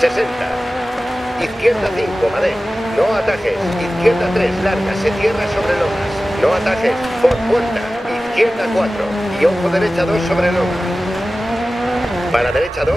60. Izquierda 5, Madén. No atajes. Izquierda 3, larga, se cierra sobre lomas. No atajes. Por puerta. Izquierda 4. Y ojo derecha 2 sobre lomas. Para derecha 2.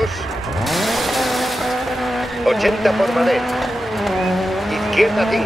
80 por Madén. Izquierda 5.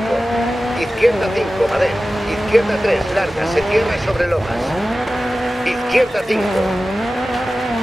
Izquierda 5, Madén. Izquierda 3, larga, se cierra sobre lomas. Izquierda 5.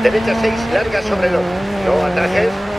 Derecha 6, larga sobre lomas. No atajes.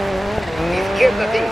Izquierda 5.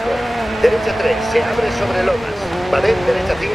Derecha 3, se abre sobre lomas. Madén, derecha 5.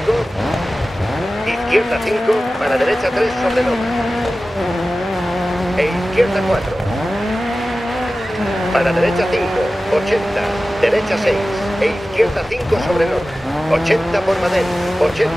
Izquierda 5, para derecha 3 sobre lomas. E izquierda 4. Para derecha 5, 80. Derecha 6. E izquierda 5 sobre lomas. 80 por Madén, 80.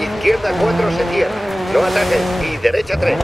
Izquierda 4 se cierra. No atajes. Y derecha 3.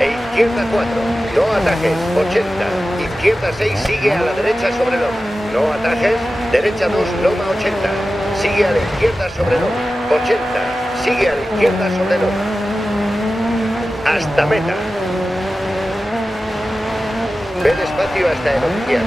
E izquierda 4. No atajes. 80. Izquierda 6 sigue a la derecha sobre loma. No atajes. Derecha 2, loma 80. Sigue a la izquierda sobre loma. 80. Sigue a la izquierda sobre loma. Hasta meta. Ve despacio hasta el oficial.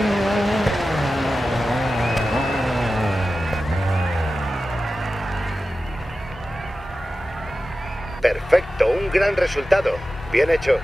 Perfecto, un gran resultado. Bien hecho.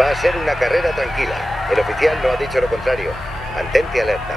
Va a ser una carrera tranquila. El oficial no ha dicho lo contrario. Mantente alerta.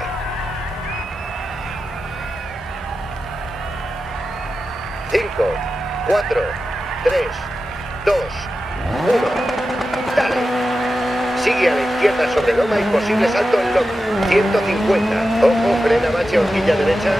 Cinco, cuatro, tres, dos, uno. Dale. Sigue a la izquierda sobre loma y posible salto en loma. 150. Ojo, frena bache, horquilla derecha.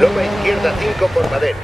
Loma izquierda 5 por madera.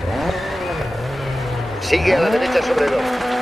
Sigue a la derecha sobre loma.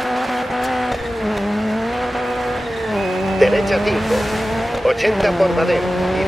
Derecha 5. 80 por Madén.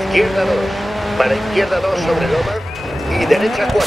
Izquierda 2. Para izquierda 2 sobre Loma. Y derecha 4.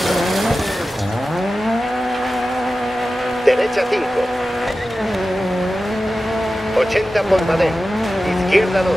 Derecha 5. 80 por Madén. Izquierda 2.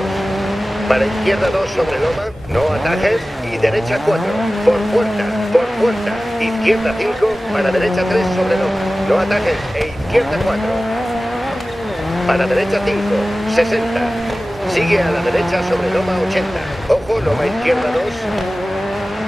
Para izquierda 2 sobre Loma. No atajes. Y derecha 4. Por puerta. Por puerta. Izquierda 5. Para derecha 3 sobre Loma. No atajes. E izquierda 4. Para derecha 5, 60. Sigue a la derecha sobre loma 80. Ojo, loma izquierda 2.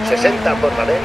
60 por Madén.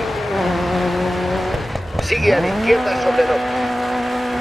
Sigue a la izquierda sobre loma.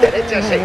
Derecha 6.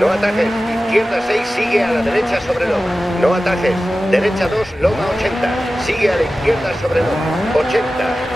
No atajes. Izquierda 6 sigue a la derecha sobre loma. No atajes. Derecha 2, loma 80. Sigue a la izquierda sobre loma. 80.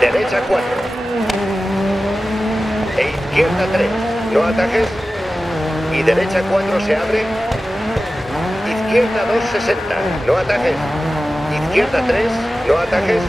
Derecha 4. E izquierda 3. No atajes. Y derecha 4 se abre. Izquierda 260, no atajes. Izquierda 3, no atajes.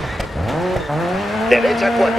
Derecha 4,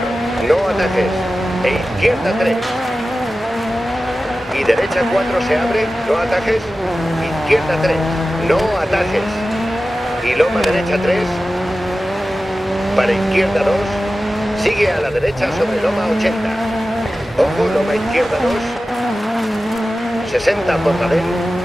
no atajes. E izquierda 3. Y derecha 4 se abre, no atajes. Izquierda 3, no atajes. Y loma derecha 3. Para izquierda 2. Sigue a la derecha sobre loma 80. Ojo, loma izquierda 2. 60 por Madén.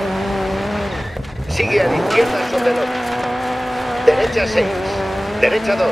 Sigue a la izquierda sobre loma. Derecha 6. Derecha 2.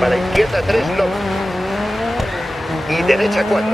Para izquierda 3 loma. derecha 4.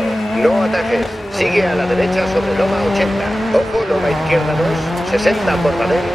No atajes. Sigue a la derecha sobre loma 80. Ojo, loma izquierda 2. 60 por Badén.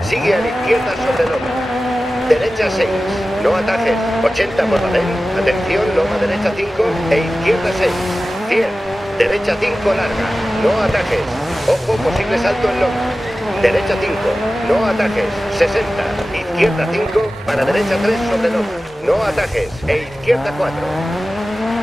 Sigue a la izquierda sobre loma. Derecha 6. No atajes. 80 por Badén. Atención, loma derecha 5 e izquierda 6. 100. Derecha 5 larga. No atajes. Posible salto en loma. Derecha 5. No atajes. 60. Izquierda 5. Para derecha 3 sobre loma. No atajes. E izquierda 4.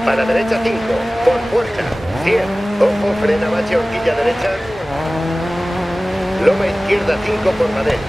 Para derecha 5. Por puerta. 100. Ojo, frena bache horquilla derecha. Loma izquierda 5 por Madel.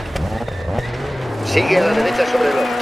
Sigue a la derecha sobre loma.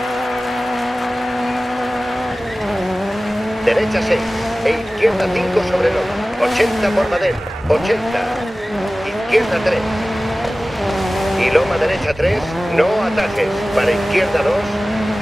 Derecha 6. E izquierda 5 sobre loma. 80 por Madel. 80. Izquierda 3. Y loma derecha 3, no atajes. Para izquierda 2,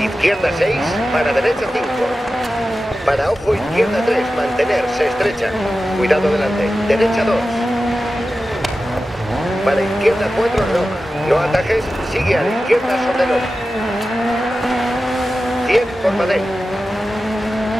izquierda 6, para derecha 5. Para ojo izquierda 3, mantener, se estrecha. Cuidado delante. Derecha 2. Para izquierda 4, loma. No atajes, sigue a la izquierda sobre loma. 100 por Madrid.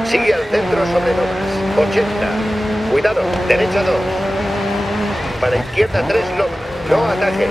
Sigue al centro sobre lomas. 80. Cuidado, derecha 2. Para izquierda 3, loma. No atajes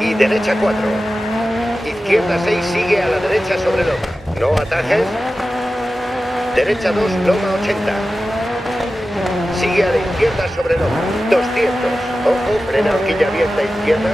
y derecha 4. Izquierda 6 sigue a la derecha sobre loma. No atajes. Derecha 2, loma 80. Sigue a la izquierda sobre loma. 200. Ojo, frena horquilla abierta izquierda.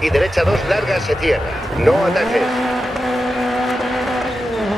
Y derecha 2, larga, se cierra. No atajes.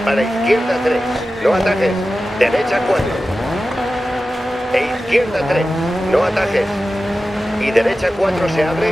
Para izquierda 3. No atajes. Derecha 4. Izquierda 3. No atajes. Y derecha 4 se abre.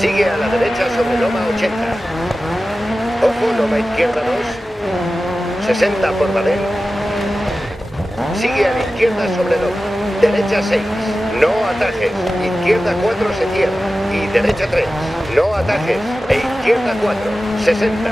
Sigue a la derecha sobre loma 80. Ojo, loma izquierda 2. 60 por Badén. Sigue a la izquierda sobre loma. Derecha 6. No atajes. Izquierda 4 se cierra. Y derecha 3. No atajes. E izquierda 4. 60.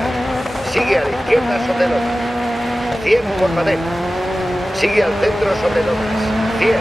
Sigue a la izquierda sobre loma. 100 por Badén. Sigue al centro sobre lomas. 100.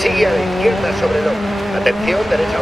Sigue a la izquierda sobre loma. Atención, derecha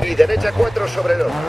1 y derecha 4 sobre loma.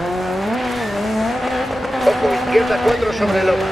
Ojo, izquierda 4 sobre loma.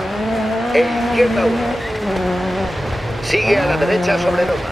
E izquierda 1. Sigue a la derecha sobre loma.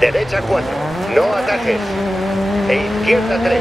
Derecha 4. No atajes. E izquierda 3.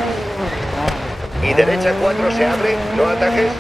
Y derecha 4 se abre. No atajes.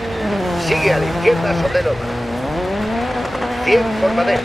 Sigue a la izquierda sobre loma. 100 por Madrid.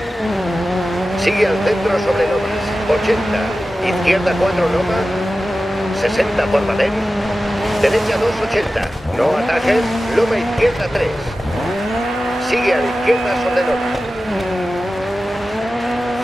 Sigue al centro sobre lomas. 80. Izquierda 4 loma. 60 por Madén. Derecha 2, 80. No atajes. Loma izquierda 3. Sigue a la izquierda sobre loma.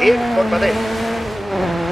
100 por Madén.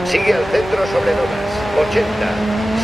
Sigue al centro sobre lomas. 80.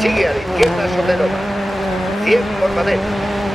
Sigue a la izquierda sobre loma. 100 por Madén.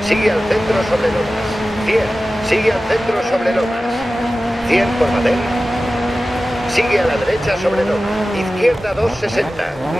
Sigue al centro sobre lomas. 100. Sigue al centro sobre lomas. 100 por Madén. Sigue a la derecha sobre loma. Izquierda 260.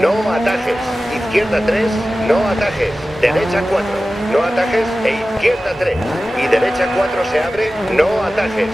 No atajes. Izquierda 3. No atajes. Derecha 4. No atajes. E izquierda 3. Y derecha 4 se abre. No atajes.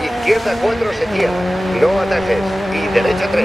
Izquierda 4 se cierra. No atajes. Y derecha 3.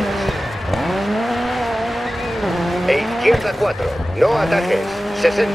E izquierda 4. No atajes. 60.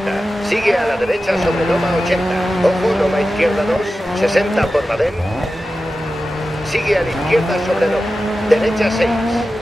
Sigue a la derecha sobre loma 80. Ojo, loma izquierda 2. 60 por Madén. Sigue a la izquierda sobre loma. Derecha 6.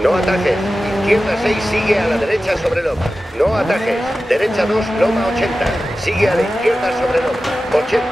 No atajes. Izquierda 6 sigue a la derecha sobre loma. No atajes. Derecha 2, loma 80. Sigue a la izquierda sobre loma. 80.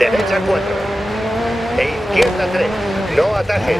Derecha 4. E izquierda 3. No atajes.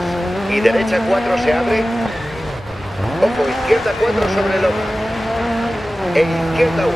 Y derecha 4 se abre. Ojo, izquierda 4 sobre loma. E izquierda 1.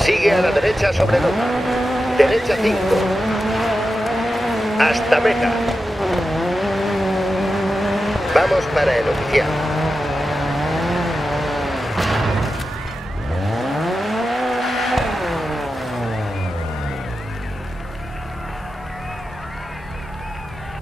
Sigue a la derecha sobre loma. Derecha 5 hasta meta. Vamos para el oficial.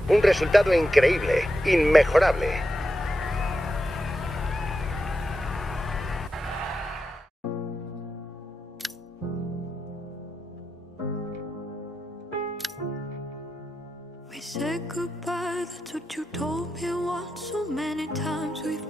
Un resultado increíble, inmejorable.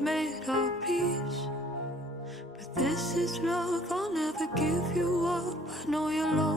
Made our peace. But this is love, I'll never give you up. I know you're always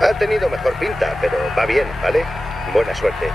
Ha tenido mejor pinta, pero va bien, ¿vale? Buena suerte.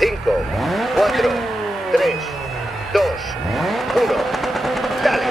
Cinco, cuatro, tres, dos, uno. Dale.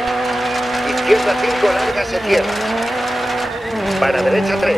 Izquierda 5, larga, se cierra. Para derecha 3.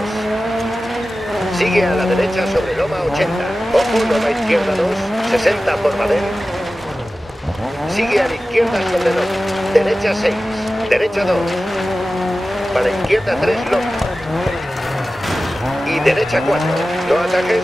Sigue a la derecha sobre loma 80. Ojo, loma izquierda 2, 60 por Madén. Sigue a la izquierda sobre loma. Derecha 6, derecha 2. Para izquierda 3, loma. Y derecha 4. No atajes.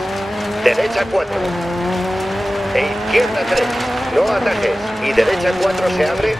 Derecha 4. E izquierda 3. No atajes. Y derecha 4 se abre.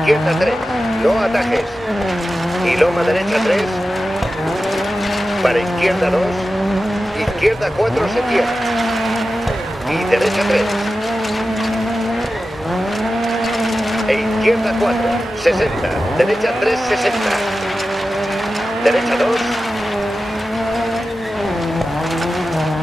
Izquierda 3. No atajes. Y loma derecha 3. Para izquierda 2. Izquierda 4 se cierra. Y derecha 3. E izquierda 4. 60. Derecha 3, 60. Derecha 2.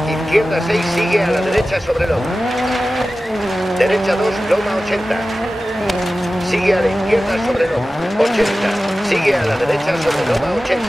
Izquierda 6 sigue a la derecha sobre loma. Derecha 2, loma 80. Sigue a la izquierda sobre loma. 80. Sigue a la derecha sobre loma 80.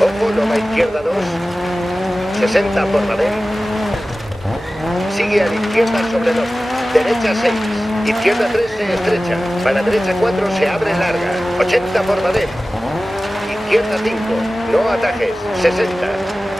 Ojo, loma izquierda 2. 60 por Madén. Sigue a la izquierda sobre loma. Derecha 6. Izquierda 3 se estrecha. Para derecha 4 se abre larga. 80 por Madén. Izquierda 5. No atajes. 60.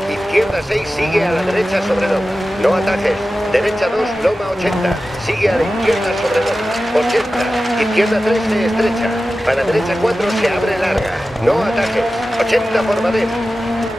Izquierda 6 sigue a la derecha sobre loma. No atajes. Derecha 2, loma 80. Sigue a la izquierda sobre loma. 80. Izquierda 3 se estrecha. Para derecha 4 se abre larga. No atajes. 80 por Madén.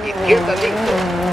Izquierda 5.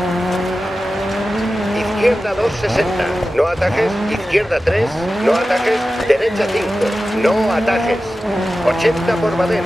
Izquierda 2, 60. No atajes. Izquierda 3. No atajes. Derecha 5. No atajes. 80 por Badén.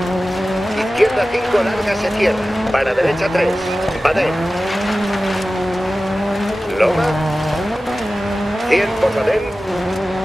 Izquierda 5, larga se cierra. Para derecha 3. Badén. Loma. 100 por Badén.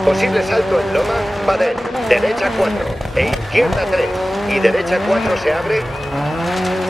Posible salto en Loma. Badén. Derecha 4. E izquierda 3. Y derecha 4 se abre.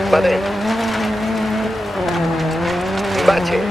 Badén. Bache.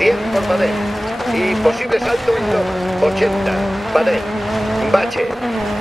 100 por Badén. Y posible salto en Loma. 80. Badén. Bache.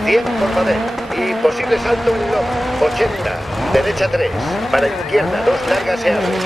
100 por Badén. Y posible salto en Loma. 80. Derecha 3. Para izquierda 2 largas se abre.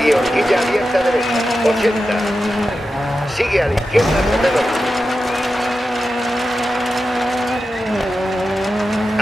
Y horquilla abierta derecha. 80. Sigue a la izquierda sobre Loma.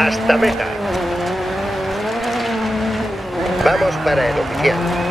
Hasta meta. Vamos para el oficial.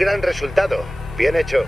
Gran resultado. Bien hecho.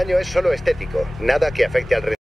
Daño es solo estético, nada que afecte al